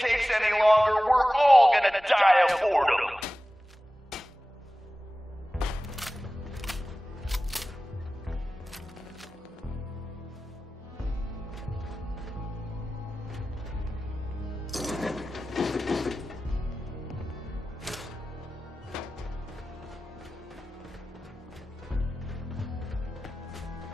takes any longer, we're all gonna die of boredom.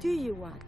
What do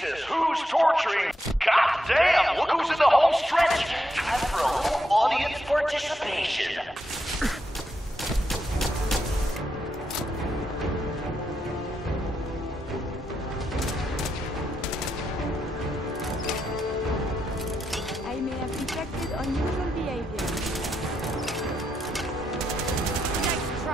Jesus, who's torturing? God damn, look who's in the home stretch. Time for a little audience participation.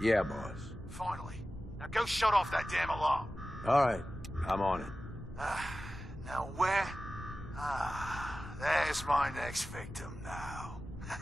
Yeah, boss. Finally. Now go shut off that damn alarm. All right, I'm on it. Now where? Ah, there's my next victim now.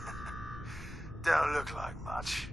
Don't look like much.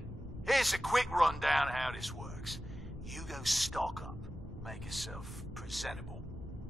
Here's a quick rundown how this works. You go stock up, make yourself presentable.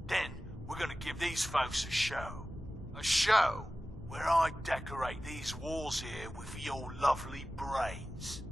Then we're gonna give these folks a show. A show where I decorate these walls here with your lovely brains.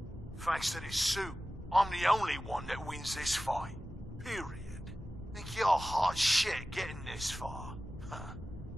Thanks to this suit, I'm the only one that wins this fight. Period. Think you're hot shit getting this far. Huh.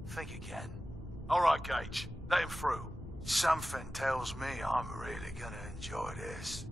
Think again. All right, Gage. Let him through. Something tells me I'm really gonna enjoy this.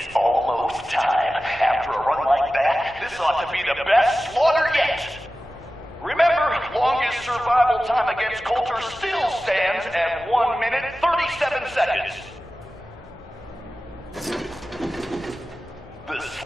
It's almost time. After a run like that, this ought to be the best slaughter yet. Remember, longest survival time against Colter still stands at 1 minute 37 seconds. This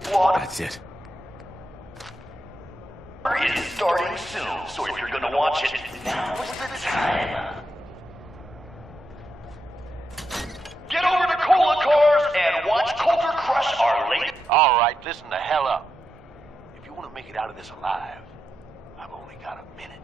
slaughter That's it. is starting soon, so if you're gonna watch it, now is the time. Get over to Cola Cars and watch Colter crush our late. All right, listen the hell up. If you want to make it out of this alive, I've only got a minute.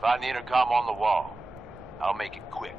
Find the intercom on the wall. I'll make it quick.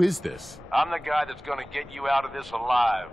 Who is this? I'm the guy that's gonna get you out of this alive.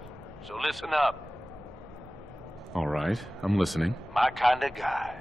So listen up. All right, I'm listening. My kind of guy.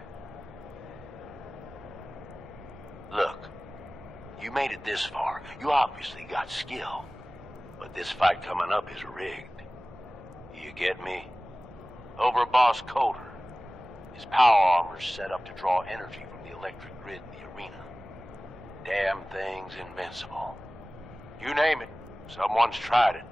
Look, you made it this far. You obviously got skill. But this fight coming up is rigged. You get me? Over Boss Colter. His power armor's set up to draw energy from the electric grid in the arena. Damn thing's invincible. You name it, someone's tried it.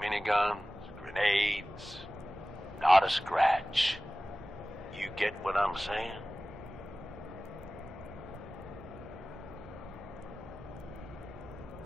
Miniguns, grenades, not a scratch. You get what I'm saying?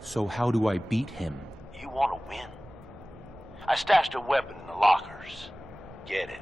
So how do I beat him? You want to win? I stashed a weapon in the lockers. Get it.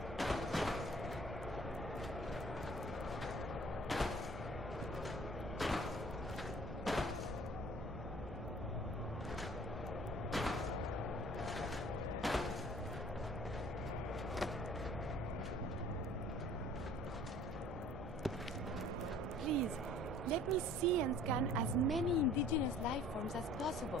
Let me see and scan as many indigenous life forms as possible.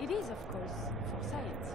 It is, of course, for science.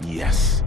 Yes.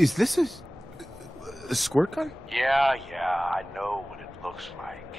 Is this a, a squirt gun? Yeah, yeah, I know what it looks like.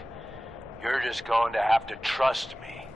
You're just going to have to trust me.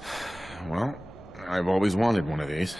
Well, I've always wanted one of these.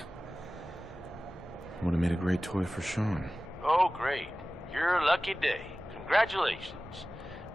Would have made a great toy for Shaun. Oh, great. You're lucky day. Congratulations.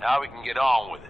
Now we can get on with it.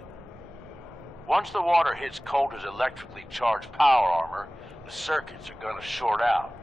Once the water hits Colter's electrically charged power armor, the circuits are gonna short out.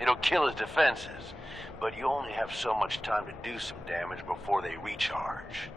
It'll kill his defenses, but you only have so much time to do some damage before they recharge.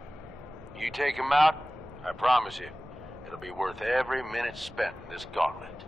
You take him out, I promise you, it'll be worth every minute spent in this gauntlet.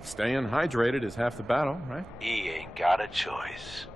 Staying hydrated is half the battle, right? He ain't got a choice.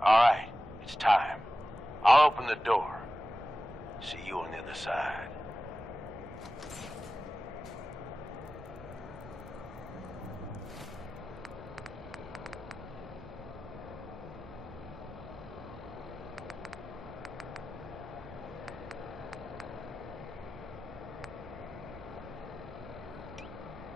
All right, it's time. I'll open the door. See you on the other side.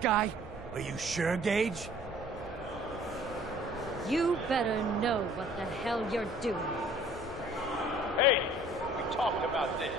Guy? Are you sure, Gage? You better know what the hell you're doing. Hey, we talked about this.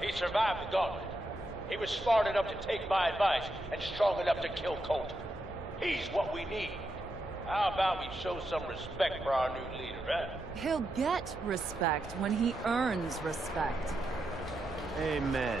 He survived the gauntlet. He was smart enough to take my advice and strong enough to kill Colter. He's what we need. How about we show some respect for our new leader, huh? He'll get respect when he earns respect. Amen.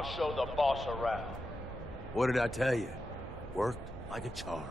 I'll show the boss around. What did I tell you? Worked like a charm.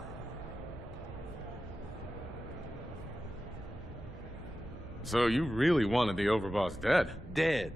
So you really wanted the overboss dead? Dead.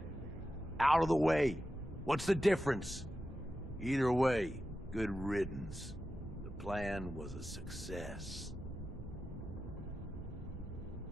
Out of the way. What's the difference? Either way, good riddance. The plan was a success.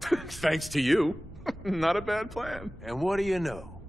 Thanks to you. Not a bad plan. And what do you know?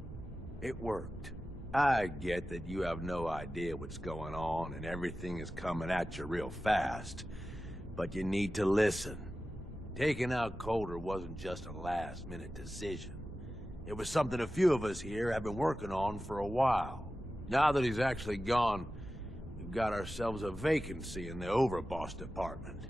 It worked. I get that you have no idea what's going on and everything is coming at you real fast. But you need to listen. Taking out Colter wasn't just a last-minute decision. It was something a few of us here have been working on for a while. Now that he's actually gone, we've got ourselves a vacancy in the overboss department.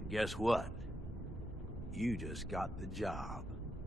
And guess what? You just got the job.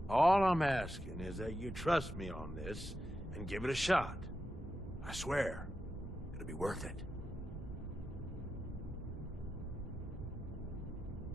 All I'm asking is that you trust me on this and give it a shot. I swear, it'll be worth it.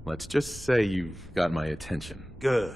Let's just say you've got my attention. Good.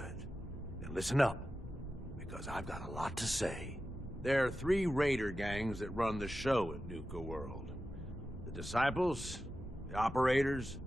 Then listen up, because I've got a lot to say. There are three raider gangs that run the show at Nuka World. The Disciples, the Operators,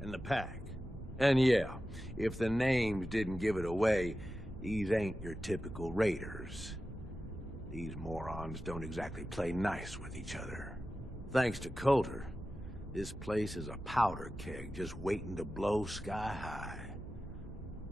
and the Pack. And yeah, if the names didn't give it away, these ain't your typical raiders. These morons don't exactly play nice with each other. Thanks to Colter, this place is a powder keg just waiting to blow sky high.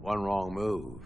One wrong move,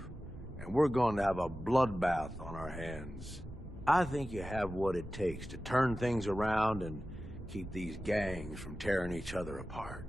and we're going to have a bloodbath on our hands. I think you have what it takes to turn things around and keep these gangs from tearing each other apart.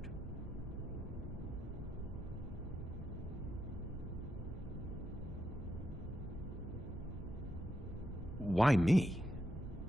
Why me?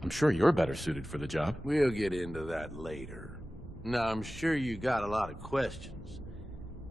I'm sure you're better suited for the job. We'll get into that later. Now, I'm sure you got a lot of questions,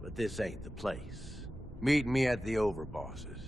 but this ain't the place. Meet me at the Overbosses.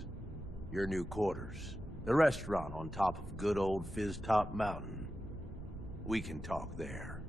Your new quarters. The restaurant on top of good old Fizztop Mountain. We can talk there.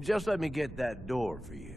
Just let me get that door for you.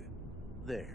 There.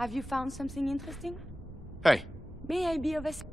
Have you found something interesting? Hey, May I be of ass-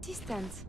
assistance?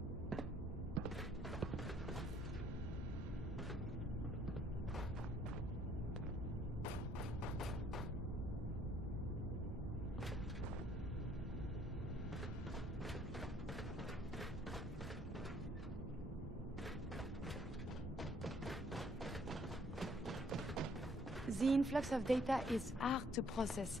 The influx of data is hard to process.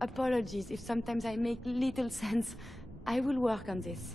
Apologies if sometimes I make little sense. I will work on this.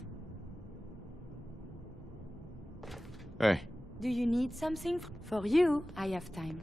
hey. Do you need something? For you, I have time.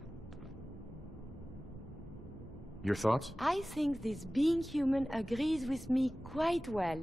Your thoughts? I think this being human agrees with me quite well.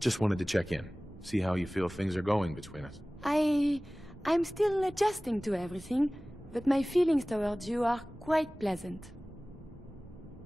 Just wanted to check in. See how you feel things are going between us. I... I'm still adjusting to everything, but my feelings towards you are quite pleasant.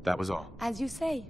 That was all. As you say.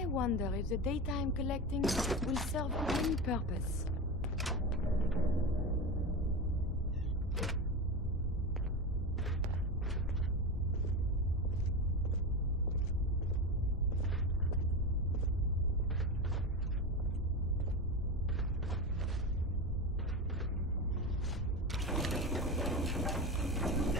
I wonder if the data I'm collecting will serve any purpose.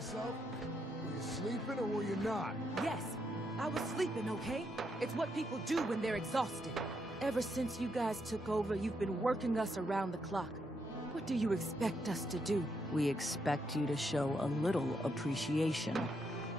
Myself? Were you sleeping or were you not? Yes, I was sleeping, okay? It's what people do when they're exhausted. Ever since you guys took over, you've been working us around the clock. What do you expect us to do? We expect you to show a little appreciation.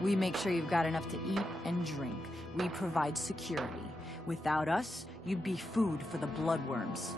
We make sure you've got enough to eat and drink. We provide security. Without us, you'd be food for the bloodworms.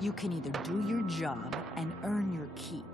You can either do your job and earn your keep,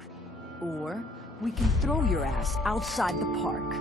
or we can throw your ass outside the park.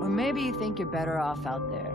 Or maybe you think you're better off out there,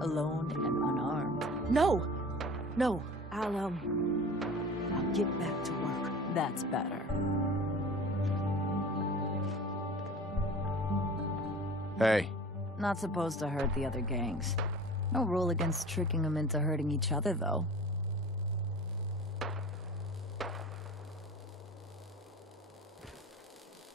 alone and unarmed. No! No, I'll, um... I'll get back to work. That's better. Hey, Not supposed to hurt the other gangs. No rule against tricking them into hurting each other, though.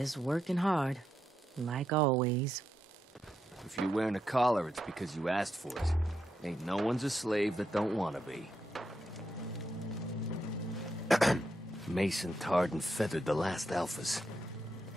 Just working hard, like always. If you're wearing a collar, it's because you asked for it. Ain't no one's a slave that don't want to be. Mason tarred and feathered the last alphas.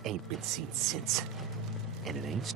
Ain't been seen since. And it ain't...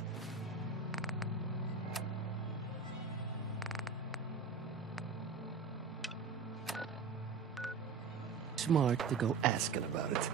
Smart to go asking about it.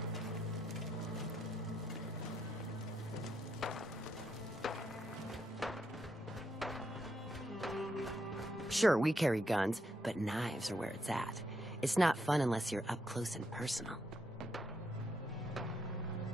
Sure, we carry guns, but knives are where it's at. It's not fun unless you're up close and personal.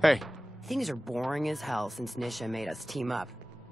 hey, Things are boring as hell since Nisha made us team up.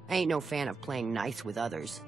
I ain't no fan of playing nice with others.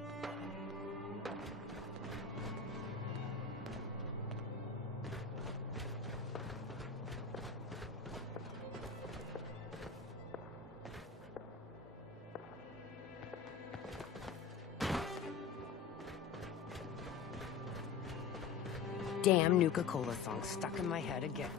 song stuck in my head again.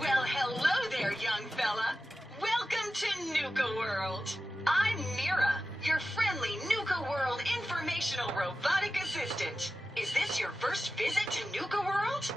Well, hello there, young fella. Welcome to Nuka World. I'm Mira, your friendly Nuka World informational robotic assistant. Is this your first visit to Nuka World?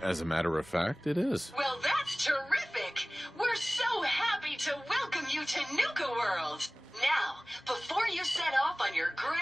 As a matter of fact, it is. Well, that's terrific. We're so happy to welcome you to Nuka World. Now, before you set off on your grand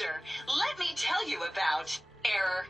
adventure, let me tell you about error,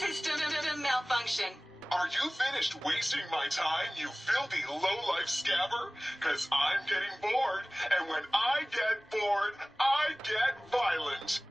system malfunction. Are you finished wasting my time, you filthy low-life scabber? Cause I'm getting bored, and when I get bored, I get violent.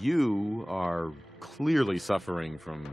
You are clearly suffering from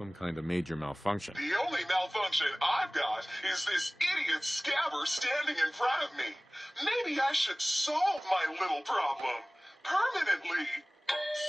some kind of major malfunction. The only malfunction I've got is this idiot scabber standing in front of me. Maybe I should solve my little problem permanently.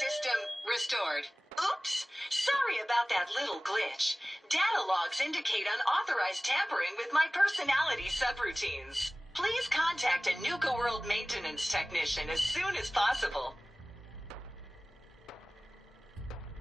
System restored. Oops! Sorry about that little glitch. Data logs indicate unauthorized tampering with my personality subroutines. Please contact a Nuka World maintenance technician as soon as possible.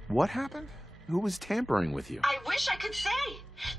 What happened? Who was tampering with you? I wish I could say.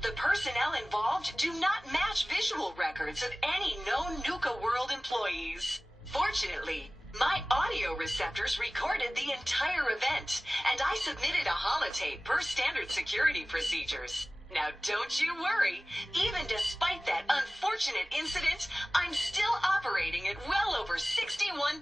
The personnel involved do not match visual records of any known Nuka World employees. Fortunately, my audio receptors recorded the entire event, and I submitted a holotape per standard security procedures. Now don't you worry, even despite that unfortunate incident, I'm still operating at well over 61%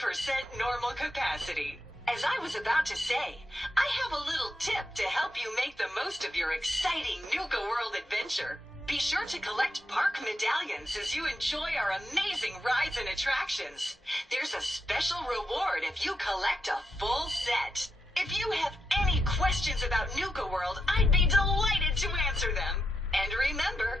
normal capacity. As I was about to say, I have a little tip to help you make the most of your exciting Nuka World adventure. Be sure to collect park medallions as you enjoy our amazing rides and attractions. There's a special reward if you collect a full set. If you have any questions about Nuka World, I'd be delighted to answer them. And remember,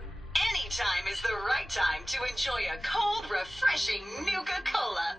any time is the right time to enjoy a cold, refreshing Nuka Cola.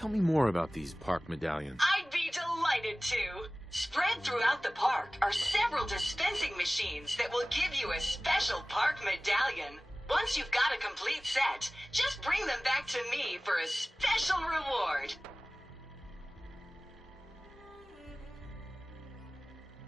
Tell me more about these park medallions. I'd be delighted to. Spread throughout the park are several dispensing machines that will give you a special park medallion. Once you've got a complete set, just bring them back to me for a special reward.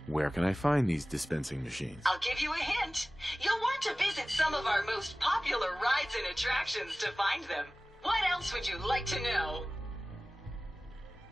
Where can I find these dispensing machines? I'll give you a hint. You'll want to visit some of our most popular rides and attractions to find them. What else would you like to know?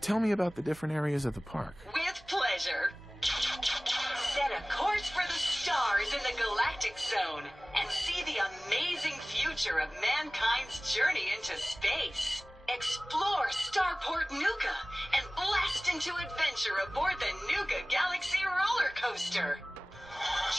Tell me about the different areas of the park. With pleasure. Set a course for the stars in the galactic zone and see the amazing future of mankind's journey into space. Explore Starport Nuka and blast into adventure aboard the Nuka Galaxy roller coaster.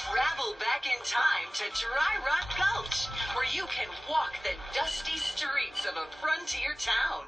Travel back in time to Dry Rock Gulch, where you can walk the dusty streets of a frontier town.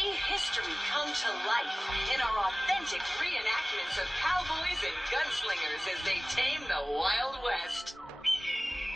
See history come to life in our authentic reenactments of cowboys and gunslingers as they tame the Wild West.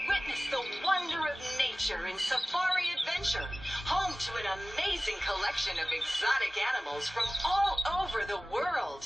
Witness the wonder of nature in Safari Adventure, home to an amazing collection of exotic animals from all over the world.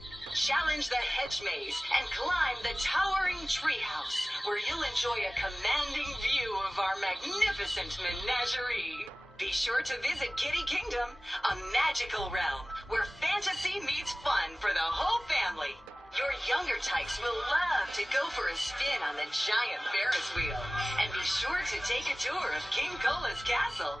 Challenge the hedge maze and climb the towering treehouse, where you'll enjoy a commanding view of our magnificent menagerie. Be sure to visit Kiddie Kingdom, a magical realm where fantasy meets fun for the whole family. Your younger types will love to go for a spin on the giant Ferris wheel. And be sure to take a tour of King Cola's castle.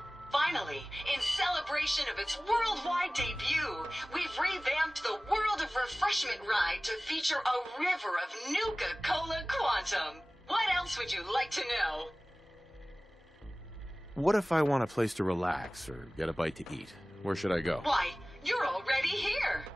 Finally, in celebration of its worldwide debut, we've revamped the World of Refreshment ride to feature a river of Nuka Cola Quantum. What else would you like to know? What if I want a place to relax or get a bite to eat? Where should I go? Why, you're already here.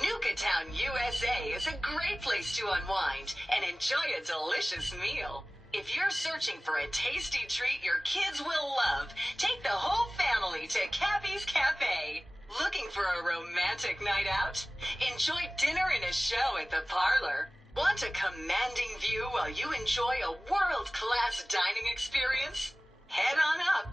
Nuka Town, USA is a great place to unwind and enjoy a delicious meal. If you're searching for a tasty treat your kids will love, take the whole family to Cappy's Cafe. Looking for a romantic night out? Enjoy dinner and a show at the parlor. Want a commanding view while you enjoy a world-class dining experience? Head on up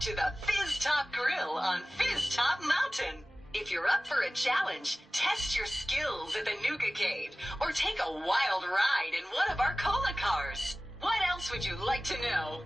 to the Fizztop Grill on Fizztop Mountain. If you're up for a challenge, test your skills at the Nuka-Cade or take a wild ride in one of our cola cars. What else would you like to know?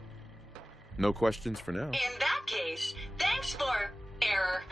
No questions for now. In that case, thanks for error.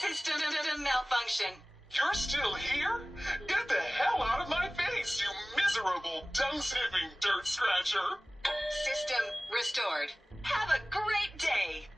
System malfunction. You're still here? Get the hell out of my face, you miserable, dung-sniffing dirt scratcher! System restored. Have a great day.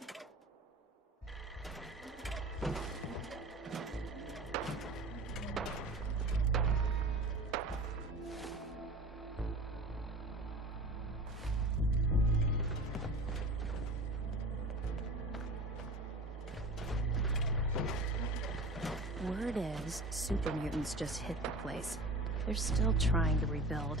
Word is, super mutants just hit the place. They're still trying to rebuild.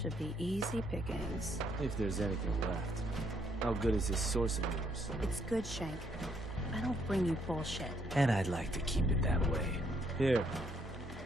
Should be easy pickings. If there's anything left. How good is this source of yours? It's good, Shank. I don't bring you bullshit. And I'd like to keep it that way. Here,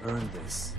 earn this.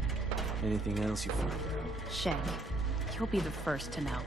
Anything else you find out? Shank, you'll be the first to know.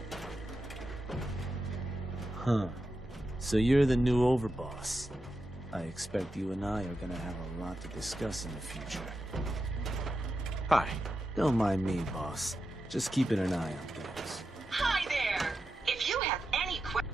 Huh. So you're the new overboss. I expect you and I are gonna have a lot to discuss in the future. Hi. Don't mind me, boss. Just keeping an eye on things. Hi there! If you have any questions...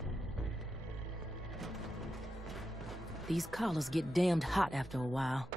These collars get damned hot after a while.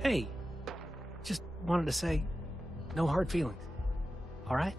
Hey, just wanted to say, no hard feelings. All right?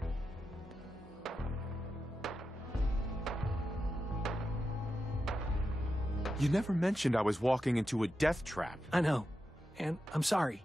You never mentioned I was walking into a death trap. I know, and I'm sorry.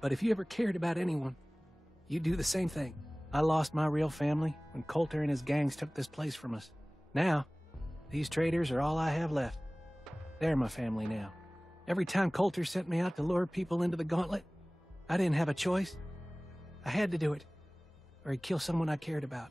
But if you ever cared about anyone, you'd do the same thing. I lost my real family when Colter and his gangs took this place from us. Now, these traitors are all I have left. They're my family now. Every time Colter sent me out to lure people into the gauntlet, I didn't have a choice. I had to do it, or he'd kill someone I cared about.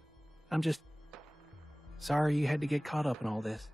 I'm just sorry you had to get caught up in all this.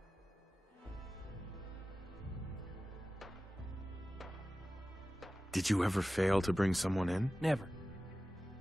Did you ever fail to bring someone in? Never.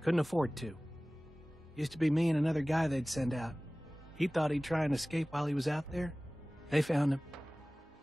Couldn't afford to. Used to be me and another guy they'd send out. He thought he'd try and escape while he was out there. They found him.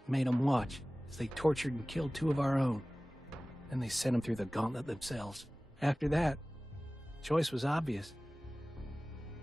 Made him watch as they tortured and killed two of our own. Then they sent him through the gauntlet themselves. After that, choice was obvious.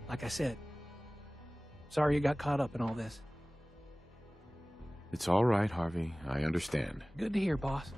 Like I said, sorry you got caught up in all this. It's all right, Harvey. I understand. Good to hear, boss.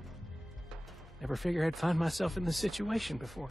Never figured I'd find myself in this situation before.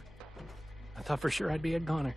I thought for sure I'd be a goner.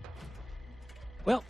Well,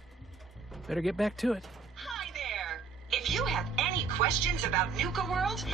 better get back to it. Hi there! If you have any questions about Nuka World,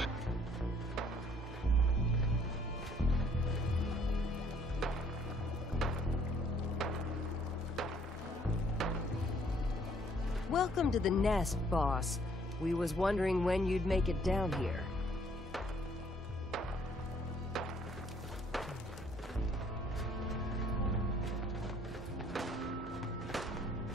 Welcome to the nest, boss. We was wondering when you'd make it down here.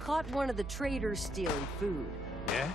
Caught one of the traders stealing food. Yeah?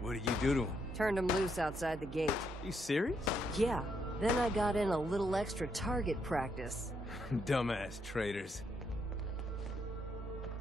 What did you do to him? Turned him loose outside the gate. You serious? Yeah, then I got in a little extra target practice. Dumbass traitors.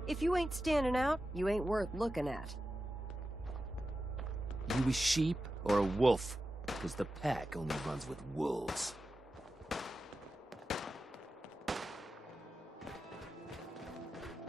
If you ain't standing out, you ain't worth looking at. You a sheep or a wolf? Because the pack only runs with wolves.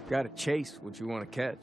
Gotta chase what you want to catch.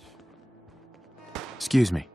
Excuse me.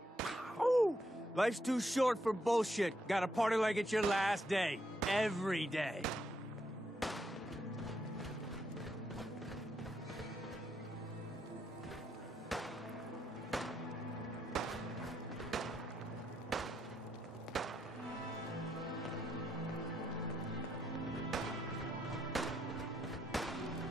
Oh! Life's too short for bullshit. Gotta party like it's your last day. Every day.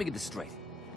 Me get this straight.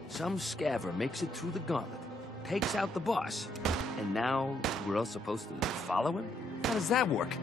Some scaver makes it through the gauntlet, takes out the boss, and now we're all supposed to follow him? How does that work?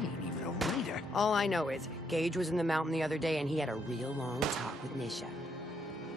He ain't even a raider. All I know is Gage was in the mountain the other day and he had a real long talk with Nisha.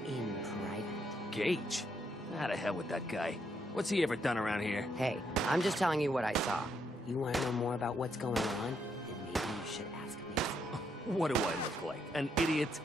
In private. Gage? How to hell with that guy? What's he ever done around here? Hey, I'm just telling you what I saw. You want to know more about what's going on? Then maybe you should ask me. What do I look like? An idiot?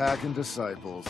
Hacking disciples.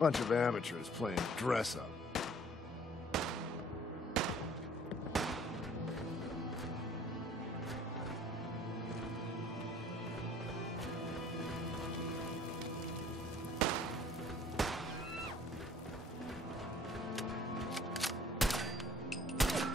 Bunch of amateurs playing dress up.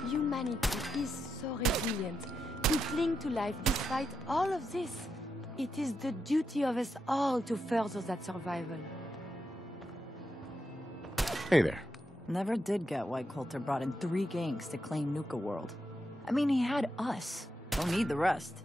Humanity is so resilient. We cling to life despite all of this. It is the duty of us all to further that survival. Hey there. Never did get why Colter brought in three gangs to claim Nuka World. I mean, he had us. Don't need the rest.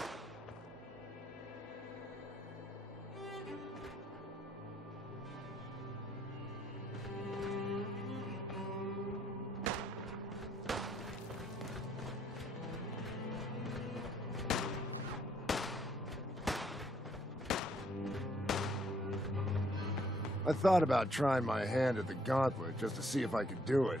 I thought about trying my hand at the gauntlet just to see if I could do it.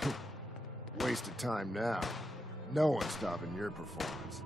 Waste of time now. No one's stopping your performance.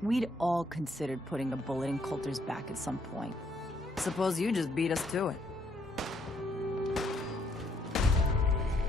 We'd all considered putting a bullet in Colter's back at some point. Suppose you just beat us to it.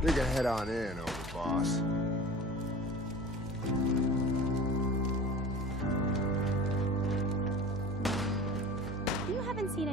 You can head on in, overboss. You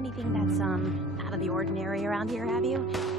anything that's, um, out of the ordinary around here, have you?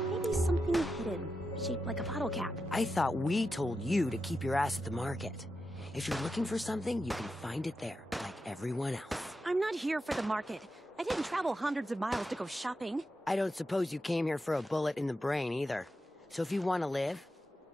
Maybe something hidden, shaped like a bottle cap. I thought we told you to keep your ass at the market. If you're looking for something, you can find it there, like everyone else. I'm not here for the market. I didn't travel hundreds of miles to go shopping. I don't suppose you came here for a bullet in the brain either. So if you want to live,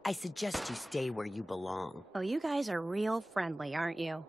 I suggest you stay where you belong. Oh, you guys are real friendly, aren't you?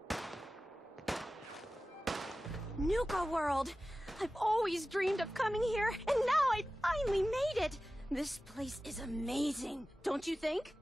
Nuka World! I've always dreamed of coming here, and now I finally made it! This place is amazing, don't you think?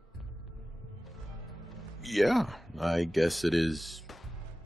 Yeah, I guess it is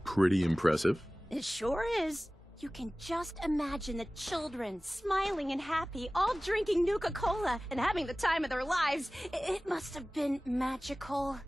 pretty impressive. It sure is. You can just imagine the children smiling and happy, all drinking Nuka Cola and having the time of their lives. It must have been magical.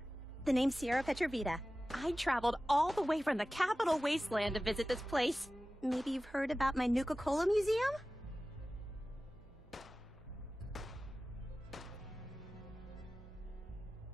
The name Sierra Petrovita. I traveled all the way from the capital wasteland to visit this place. Maybe you've heard about my Nuka Cola museum?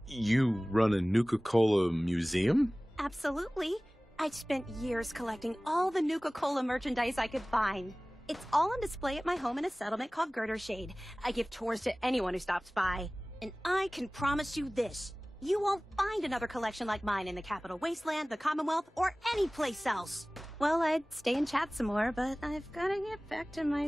You run a Nuka Cola museum? Absolutely. I spent years collecting all the Nuka Cola merchandise I could find. It's all on display at my home in a settlement called Girdershade. I give tours to anyone who stops by. And I can promise you this. You won't find another collection like mine in the Capital Wasteland, the Commonwealth, or any place else. Well, I'd stay and chat some more, but I've gotta get back to my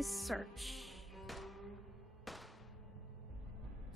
search.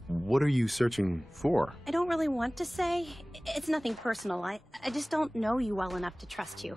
What are you searching for? I don't really want to say. It's nothing personal. I, I just don't know you well enough to trust you.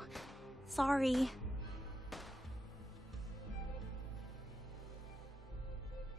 Sorry.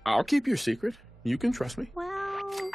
I'll keep your secret. You can trust me. Well...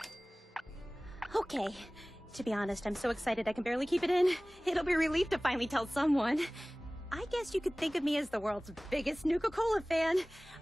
Okay. To be honest, I'm so excited I can barely keep it in. It'll be a relief to finally tell someone. I guess you could think of me as the world's biggest Nuka-Cola fan.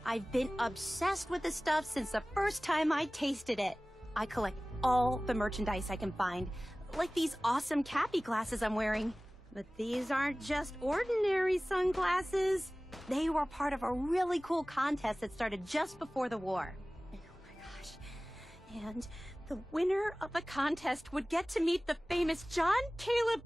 I've been obsessed with the stuff since the first time I tasted it. I collect all the merchandise I can find, like these awesome Cappy glasses I'm wearing. But these aren't just ordinary sunglasses. They were part of a really cool contest that started just before the war. Oh my gosh. And the winner of the contest would get to meet the famous John Caleb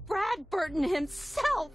Bradberton himself.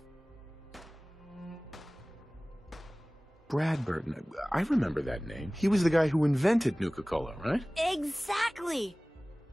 Bradberton. I remember that name. He was the guy who invented Nuka Cola, right? Exactly!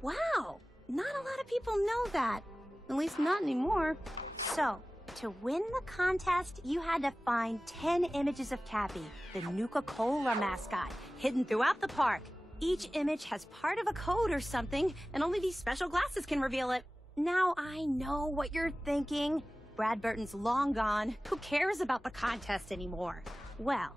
Wow, not a lot of people know that. At least not anymore. So, To win the contest, you had to find 10 images of Cappy, the Nuka-Cola mascot, hidden throughout the park. Each image has part of a code or something, and only these special glasses can reveal it. Now I know what you're thinking. Bradberton's long gone. Who cares about the contest anymore? Well,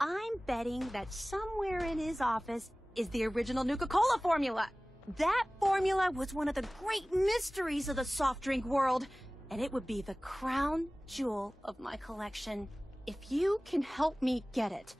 I'm betting that somewhere in his office is the original Nuka-Cola formula. That formula was one of the great mysteries of the soft drink world, and it would be the crown jewel of my collection. If you can help me get it,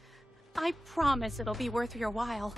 I promise it'll be worth your while.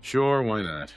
Sure, why not?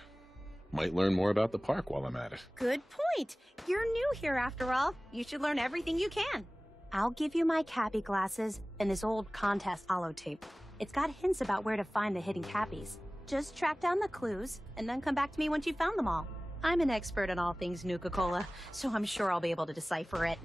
Might learn more about the park while I'm at it. Good point. You're new here after all. You should learn everything you can. I'll give you my Cappy glasses and this old contest holotape. It's got hints about where to find the hidden Cappies. Just track down the clues, and then come back to me once you've found them all. I'm an expert in all things Nuka-Cola, so I'm sure I'll be able to decipher it.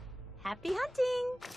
Happy hunting!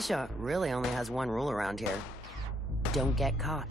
Nisha really only has one rule around here. Don't get caught.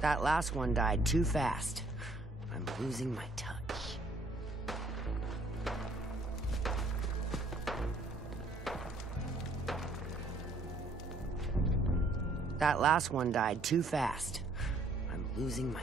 That last one died too fast. I'm losing my touch. That last one died too fast. I'm losing my.